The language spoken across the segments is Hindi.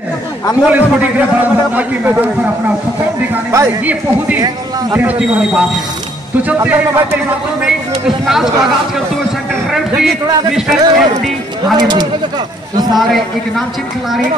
गोल स्पोर्टिंग क्लब भारत के मैदान पर अपना परफॉर्म दिखाने ये बहुत ही इंटरेस्टिंग वाली बात है तो चलते हैं बातें बातों में इस मैच को आगाज़ करते हुए center referee mister MD Halim ji तो सारे एक नामचीन खिलाड़ी जो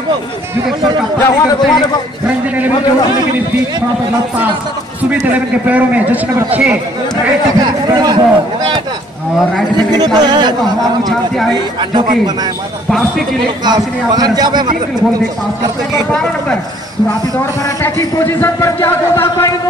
कि अक्सर कप्तानी करते हैं रंजन इलेवन के ओर लेकिन इस बीच थोड़ा सा पास सुमित इलेवन के पैरों में जस्ट नंबर छह राइट बॉल और है हैं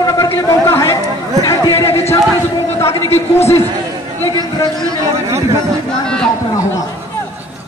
नंबर के मौका है पेनल्टी की कोशिश लेकिन करना होगा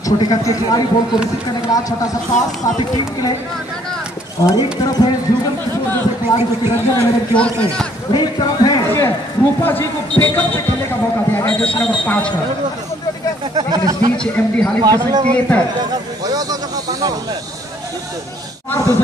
छोटे कद के खिलाड़ी बॉल को रिसीव करने के बाद छोटा सा पास साथी टीम के लिए और एक तरफ़ है जुगल किशोर जैसे खिलाड़ी कि रंजन की ओर से एक तरफ़ है रूपा जी को बैकअप से खेलने का मौका दिया गया जैसे नंबर पाँच का। इस बीच एमडी हालिम के संकेत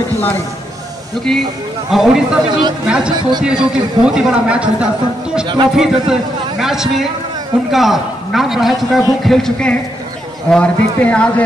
खिलाड़ी, जो कि उड़ीसा में जो मैचेस होती है, जो कि बहुत ही बड़ा मैच होता है, संतोष ट्रॉफी जैसे मैच में उनका नाम रह चुका है, वो खेल चुके हैं। और देखते हैं आज,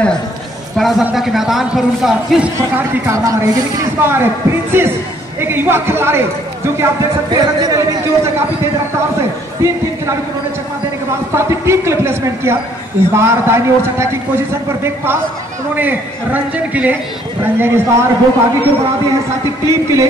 बड़ा जनता के मैदान पर उनका किस प्रकार की कारनामा रहेगी लेकिन इस बार प्रिंसेस एक युवा खिलाड़ी जो कि आप देख सकते हैं, रंजन एलेवन की ओर से काफ़ी तेज रफ्तार से तीन तीन खिलाड़ी को उन्होंने चकमा देने के बाद साथ ही टीम के लिए प्लेसमेंट किया। इस बार दाहिनी ओर से अटैकिंग पोजीशन पर देख पास उन्होंने रंजन के लिए। रंजन इस बार वो आगे की बढ़ा दिए हैं, साथ ही टीम के लिए।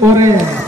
और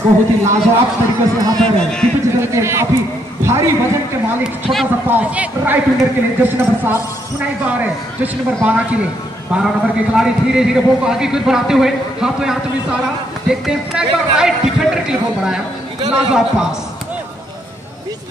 बहुत ही लाजवाब तरीके से यहाँ पर दीपक दल के काफ़ी भारी वज़न के मालिक छोटा सा पास राइट विंगर के लिए जर्सी नंबर सात। पुनः एक बार है जर्सी नंबर बारह के लिए। बारह नंबर के खिलाड़ी धीरे धीरे बॉल को आगे कुछ बढ़ाते हुए हाथों हाथ में सारा। देखते हैं राइट डिफेंडर के लिए बॉल बढ़ाया लाजवाब पास।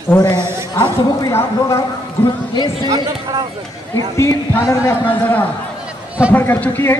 और आप सबों को याद होगा ग्रुप ए से एक टीम फाइनल में अपना जगह सफ़र कर चुकी है।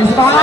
इस बार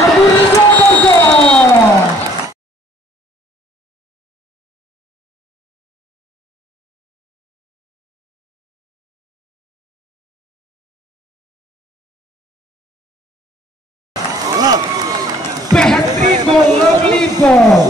बेहतरीन गोल लवली गोल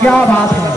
क्या बात है।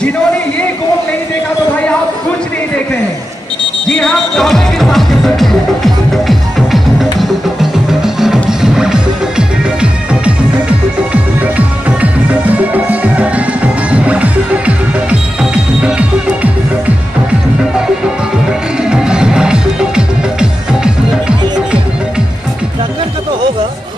जिन्होंने ये गोल नहीं देखा तो भाई आप कुछ नहीं देखे। हैं जी हाँ दावे के साथ खेल सकते हैं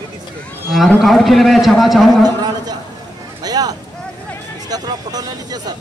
रुकावट के लिए मैं क्षमा चाहूँगा। भैया इसका थोड़ा फ़ोटो ले लीजिए सर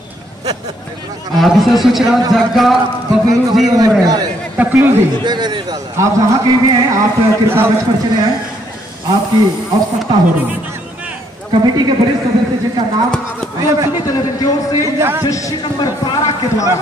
विशेष सूचना जग्गा बबलू जी और टकलू जी। आप जहाँ के भी हैं आप कृपया मंच पर चले हैं आपकी आवश्यकता हो रही है। कमेटी के वरिष्ठ सदस्य जिनका नाम इलेवन की ओर से जश्न नंबर बारह के द्वारा।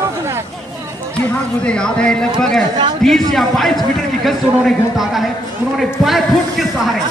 जी हाँ मुझे याद है, लगभग तीस या 22 मीटर की गश्त उन्होंने गोल दागा है। उन्होंने बाय फुट के सहारे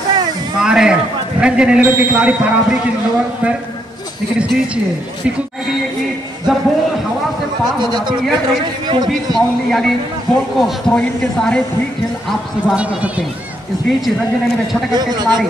मारे। रंजन इलेवन के खिलाड़ी बराबरी के लोअर पर। लेकिन इस बीच कि जब बॉल हवा से पार हो जाती है तो भी फाउल यानी बॉल को थ्रो इन के सहारे भी खेल आप सुधार कर सकते हैं। इस बीच रंजन इलेवन छोटे कद के खिलाड़ी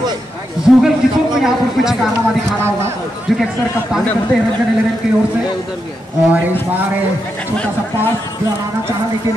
जूगल किशोर को यहाँ पर कुछ कारनामा दिखा रहा होगा जो कि अक्सर कप्तानी करते हैं रंजन इलेवन की ओर से। और इस बार छोटा सा पास बनाना चाहा लेकिन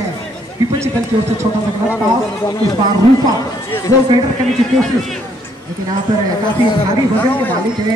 विपक्षी दल की ओर से छोटा सा गलत पास। इस बार रूफा वो बेटर करने की कोशिश। लेकिन यहाँ पर काफ़ी भारी वज़न के मालिक है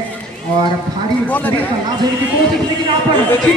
और भारी शरीर का लाभ लेने की कोशिश लेकिन यहाँ पर अच्छी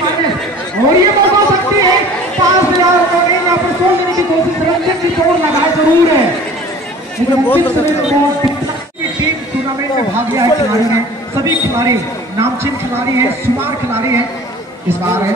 और ये मौका सकती है। पास यहाँ पर छोड़ देने की कोशिश। रंजन की तोड़ लगाए ज़रूर है लेकिन अंतिम समय में टीम टूर्नामेंट में भाग लिया है खिलाड़ी ने। सभी खिलाड़ी नामचीन खिलाड़ी है शुमार खिलाड़ी है। इस बार है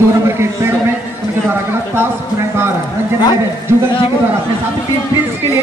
दो नंबर के पैरों में उनके द्वारा गलत पास पुनः बार रंजन जुगल जी के द्वारा अपने साथी टीम प्रिंस के लिए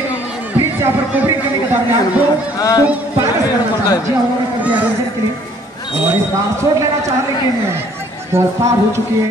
प्रिंस यहाँ पर कवरिंग करने के पास जी हाँ, उन्होंने कर दिया रंजन के लिए। और इस बार शॉट लेना चाह लेकिन बॉल पार हो चुकी है।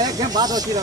एक गेम बात होती रहा।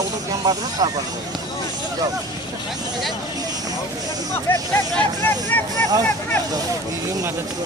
उधर गेम बाद में था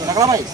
लगला भाई।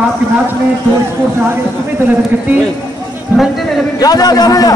आपके मैच में दो स्कोर से आगे सुमित इलेवन की टीम रंजन इलेवन जा, जा, जा, जा।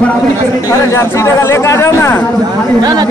बराबरी करने के अरे लिए जान सीधे का लेके आ जाओ ना। ना ना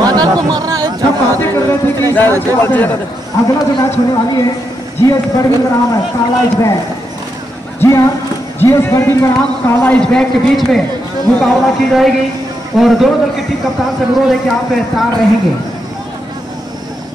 बादल को मारना है बातें कर रहे थे कि अगला जो मैच होने वाली है जीएस बर्गिल बनाम है काला इज़ बैक जी हाँ जीएस बर्गिल बनाम काला इज़ बैक के बीच में मुकाबला की जाएगी और दोनों दल की टीम कप्तान से अनुरोध है कि आप तैयार रहेंगे।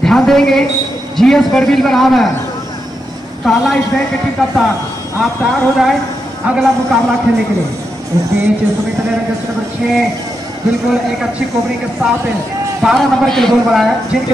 ध्यान देंगे जीएस बर्बिल बनाम है। काला इस बैंक की कप्तान आप तैयार हो जाए अगला मुकाबला खेलने के लिए। इस बीच सुमित नंबर छह बिल्कुल एक अच्छी कोबरी के साथ बारह नंबर के लिए गोल बनाया। जिनके?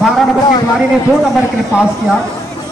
बारह नंबर के खिलाड़ी ने दो नंबर के लिए पास किया।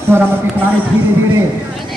दो नंबर के खिलाड़ी धीरे धीरे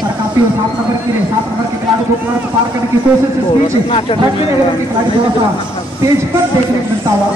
और सात नंबर के लिए सात नंबर के खिलाड़ी को पूरा पार करने की कोशिश इस बीच के खिलाड़ी थोड़ा सा देखने को मिलता हुआ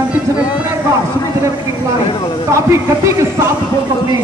अंतिम समय पुनः बार सुमित इलेवन के खिलाड़ी काफ़ी गति के साथ बॉल अपने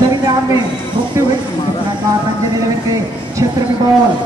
दरमियान में रोकते हुए रंजन इलेवन के क्षेत्र में बॉल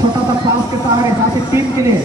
छोटा सा पास के सहारे साथ ही टीम के लिए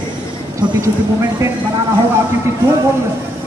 छोटी छोटी मोमेंटेन बनाना होगा। क्योंकि दो बॉल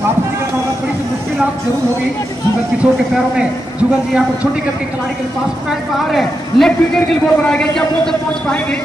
करना होगा थोड़ी सी मुश्किल आप ज़रूर होगी। जुगल किशोर के पैरों में, जुगल जी यहाँ पर छोटी खिलाड़ी के पास बाहर है। लेफ़्ट विकेट के लिए बॉल बनाया गया, क्या तक पहुँच पाएँगे?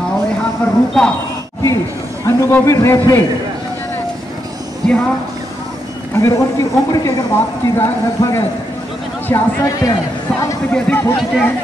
और यहाँ पर रूपा अनुभवी जी हाँ अगर उनकी उम्र की अगर बात की जाए, लगभग छियासठ साल से भी अधिक हो चुके हैं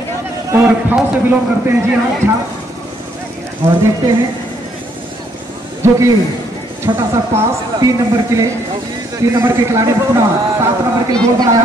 और भाव से बिलोंग करते हैं। जी हाँ झा और देखते हैं, जो कि छोटा सा पास तीन नंबर के लिए तीन नंबर के खिलाड़ी अपना सात नंबर के गोल बनाया।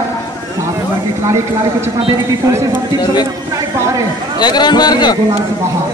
सात नंबर के खिलाड़ी खिलाड़ी को चकमा देने की कोशिश अंतिम समय में बाहर है। एक रन मार दो। गोलार से बाहर।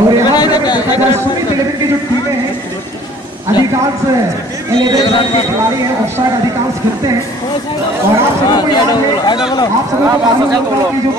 और यहाँ पे देखा जाए सुमित इलेवन की जो टीमें हैं अधिकांश इलेवन रन के खिलाड़ी हैं ऑफसाइड अधिकांश खेलते हैं। और आप सभी को याद है आप सभी को मालूम होगा कि जो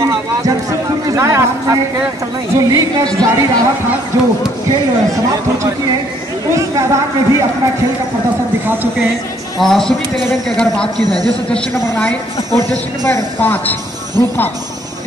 जमशेदपुर के मैदान में जो लीग मैच जारी रहा था जो खेल समाप्त हो चुकी है उस मैदान में भी अपना खेल का प्रदर्शन दिखा चुके हैं। सुमित इलेवन की अगर बात की जाए, जैसे जर्सी नंबर नाइन और जर्सी नंबर पाँच, रूपा।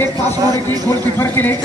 एक पास हो रही थी गोलकीपर के लिए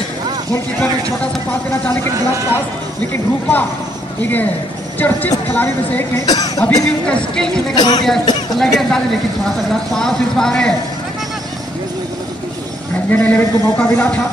गोलकीपर ने छोटा सा पास देना चाहा, लेकिन गलत पास। लेकिन रूपा एक चर्चित खिलाड़ी में से एक है। अभी भी उनका स्किल खेलने का हो गया है। लगे अंदाजे लेकिन थोड़ा सा गलत पास इस बार है। रंजन इलेवन को मौका मिला था,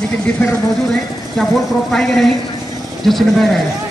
लेकिन डिफेंडर मौजूद है। क्या बॉल को रोक पाएँगे नहीं? जैसे नंबर है।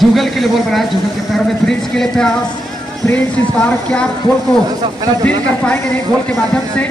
जुगल के लिए बॉल बनाया, जुगल के पैरों में प्रिंस के लिए प्रयास प्रिंस इस बार क्या गोल को तब्दील कर पाएँगे नहीं, गोल के माध्यम से।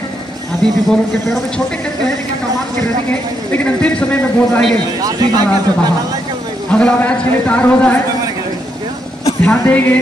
अभी भी बॉल उनके पैरों में छोटे खेलते हैं, लेकिन कमान की रनिंग है। लेकिन अंतिम समय में बॉल आएँगे। मैदान से बाहर। अगला मैच के लिए तैयार हो जाए ध्यान देंगे।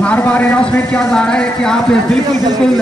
बार बार अनाउंसमेंट किया जा रहा है कि आप बिल्कुल बिल्कुल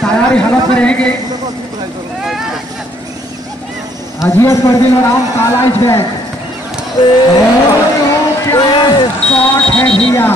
तैयारी हालत में रहेंगे। अजियस परदिल और आम काला इस बैग क्या शॉट है भैया।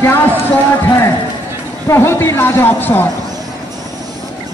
क्या शॉट है? बहुत ही लाजवाब शॉट।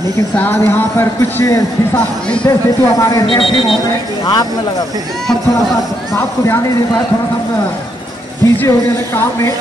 लेकिन शायद यहाँ पर कुछ दिशा निर्देश देते हमारे रेफरी महोदय हाथ में लगा हम थोड़ा सा बात को ध्यान नहीं दे पाए थोड़ा सा हम बिज़ी हो गए काम में।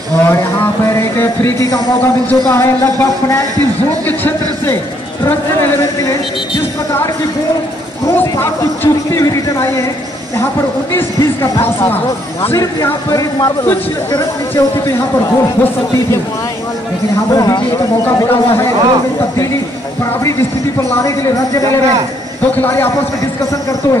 और यहाँ पर एक फ्री की का मौका मिल चुका है लगभग पेनल्टी जोन के क्षेत्र से रंजन इलेवन के लिए। जिस प्रकार की बॉल क्रॉस पार को चूकती हुई रिटर्न आई है। यहाँ पर 19-20 का फासला। सिर्फ़ यहाँ पर कुछ करंट नीचे होती तो यहाँ पर गोल हो सकती थी। लेकिन यहाँ पर अभी एक मौका मिला हुआ है। गोल में तब्दीली बराबरी की स्थिति पर लाने के लिए रंजन इलेवन दो खिलाड़ी आपस में डिस्कशन करते हुए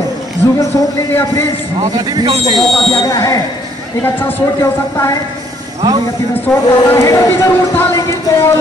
जुगल शॉट लेंगे या प्रिंस। लेकिन प्रिंस को मौका दिया गया है। एक अच्छा शॉट क्या हो सकता है। हेडर की ज़रूर था लेकिन बॉल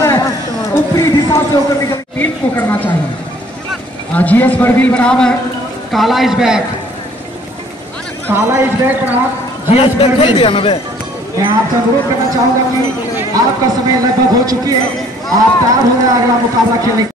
ऊपरी दिशा से होकर निकल टीम को करना चाहिए। जीएस बर्गिल बनाम है काला इज़ बैक। काला बैग पर आप जीएस कर दिया मैं आपसे अनुरोध करना चाहूँगा कि आपका समय लगभग हो चुकी है। आप तैयार हो गए अगला मुकाबला खेलने